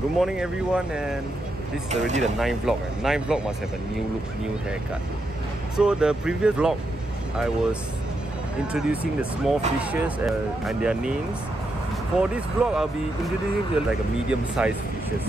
Good morning everyone and this is already the ninth vlog. And ninth vlog must have a new look, new haircut. So the previous vlog, I was introducing the small fishes uh, and their names. For this vlog, I'll be introducing you like a medium-sized fishes.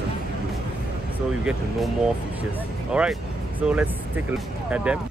So you get to know more fishes. Alright, so let's take a look at them.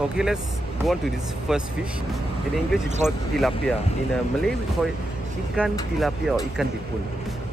Okay, let's go on to this first fish. In English, it's called tilapia. In uh, Malay, we call it ikan tilapia or ikan dipun.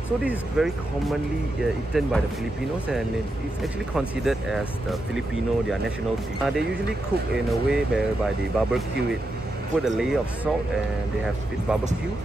So this is very commonly uh, eaten by the Filipinos and it, it's actually considered as the Filipino, their national dish. Uh, they usually cook in a way whereby they barbecue it, put a layer of salt and they have it barbecue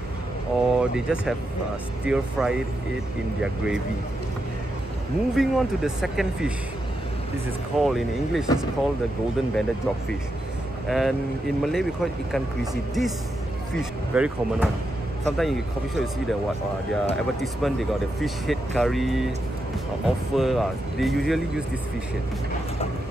or they just have uh, stir fried it in their gravy. Moving on to the second fish, this is called, in English, it's called the golden banded jobfish. And in Malay, we call it ikan krisi. This fish, very common one. Sometimes in coffee shop, you see the what uh, their advertisement, they got the fish head curry uh, offer. Uh, they usually use this fish head.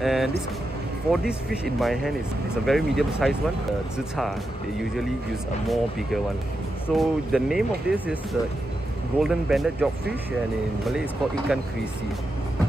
And this for this fish in my hand is, is a very medium sized one. Uh, zicha, they usually use a more bigger one. So the name of this is uh, golden banded jobfish and in Malay it's called ikan krisi.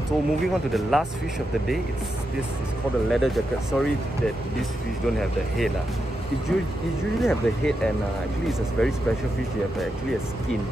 So moving on to the last fish of the day, it's this is called a leather jacket. Sorry that this fish don't have the head. Uh. It, it usually have the head and uh, actually it's a very special fish. They have actually a skin,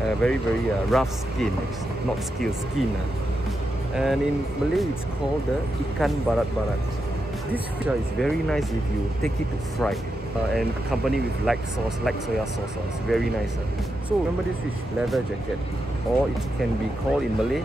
a very very uh, rough skin, it's not skill, skin. Uh. And in Malay it's called the ikan barat barat. This fish uh, is very nice if you take it to fry. Uh, and accompany with light sauce, light soya sauce. Uh. It's very nice. Uh. So remember this fish, leather jacket, or it can be called in Malay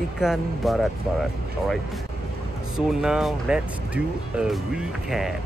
ikan barat-barat. Alright. So now let's do a recap.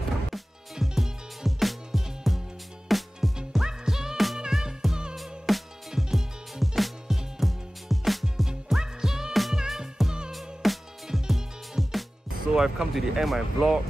So I've come to the end of my vlog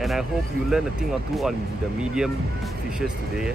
and I hope you learned a thing or two on the medium fishes today.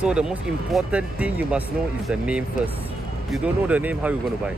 So the most important thing you must know is the name first. You don't know the name, how you're going to buy?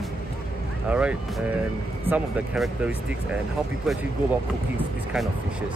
Alright, and some of the characteristics and how people actually go about cooking these kind of fishes.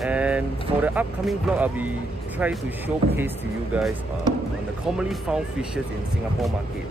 And for the upcoming vlog, I'll be trying to showcase to you guys uh, on the commonly found fishes in Singapore market.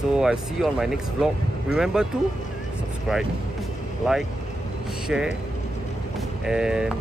So I'll see you on my next vlog. Remember to subscribe, like, share, and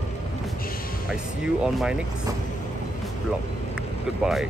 I see you on my next vlog. Goodbye.